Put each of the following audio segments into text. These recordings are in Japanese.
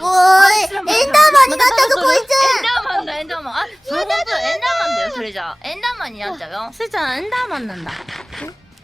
おーいエンダーマンになったぞこいエンダーマンだエンダーマンあそれ本当エンダーマンだよそれじゃ。エンダーマンになっちゃうよ。スイちゃんエンダーマンなんだ。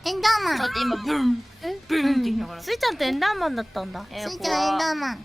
つエンダーマン。だって今ブン。ブンって言いながらスイちゃんってエンダーマンだったんだ。えースイちゃんエンダーマン。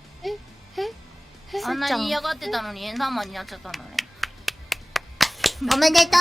あんなに嫌がってたのにエンダーマンになっちゃったんだね。おめでと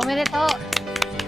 おめでとう。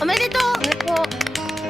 おめでとう。おめでとう。う。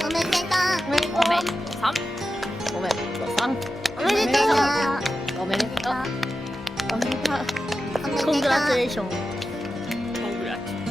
おめでとう。おめでとう。おめでとう。おめでとうおめでとう。おめでとう。コングラチュレーション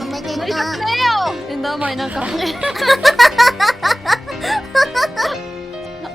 おめでとう。乗りたくねえよエンダーマンになんか。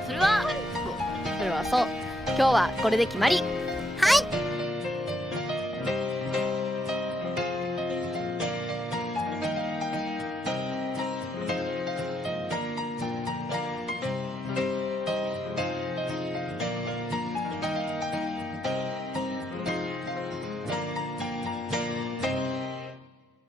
それはそれはそう。今日はこれで決まり。はい